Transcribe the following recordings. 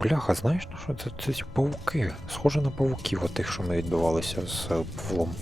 Бляха, знаєш, ну що це, ці павуки. Схоже на павуків, отих, що ми відбивалися з е, Павлом.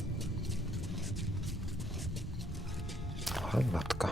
Гранатка.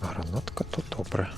Гранатка то добре.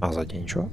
А ззаді нічого?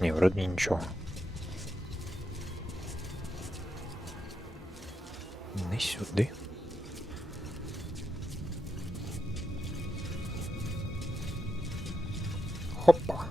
Ні, вроді нічого. Не сюди. Хопа.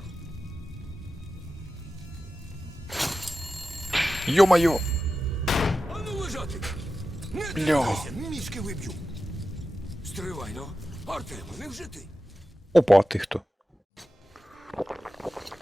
Ё-моё! А ну лежати! Не Бля. двигайся, мізки виб'ю. Стривай, ну. Артем, невже ти? Опа, а ти хто?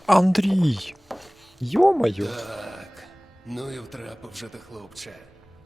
Андрій! Ё-моё! Так, ну і втрапив же ти, хлопче.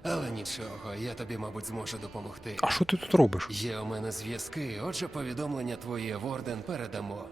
Але нічого, я тобі, мабуть, зможу допомогти. А що ти тут робиш? Є у мене зв'язки, отже, повідомлення твоє в орден передамо.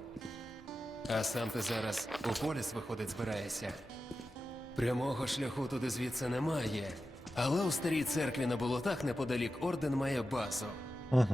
А сам ти зараз у поліс виходить збираєшся. Прямого шляху туди звідси немає. Але у старій церкві на болотах неподалік орден має базу.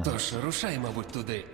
Тож рушай, мабуть, туди.